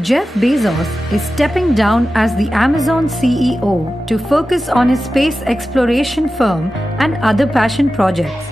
Jeff Bezos is stepping down as the Amazon CEO to focus on his space exploration firm and other passion projects.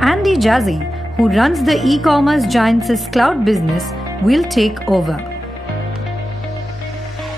Andy Jassy, who runs the e commerce giant's cloud business, will take over.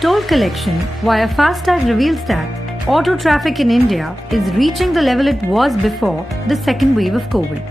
Toll collection via FASTag reveals that auto traffic in India is reaching the level it was before the second wave of COVID.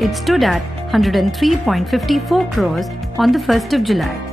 It stood at 103.54 crores on the 1st of July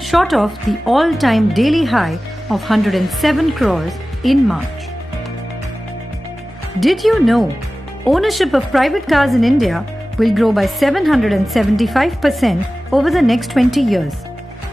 short of the all time daily high of 107 crores in March. Did you know ownership of private cars in India will grow by 775% over the next 20 years,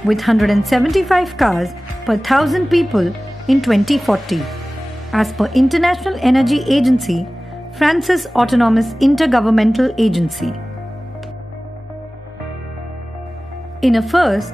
with 175 cars per thousand people in 2040, as per International Energy Agency, France's autonomous intergovernmental agency. In a first,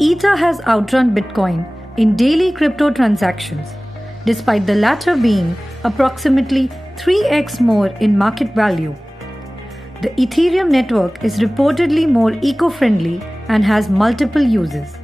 Ether has outrun Bitcoin in daily crypto transactions, despite the latter being approximately 3x more in market value. The Ethereum network is reportedly more eco friendly and has multiple uses.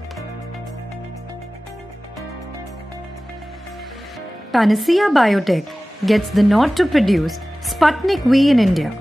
Panacea Biotech gets the nod to produce Sputnik V in India,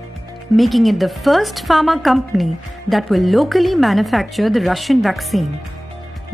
making it the first pharma company that will locally manufacture the Russian vaccine.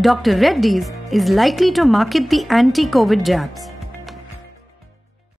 Dr. Reddy's is likely to market the anti COVID jabs.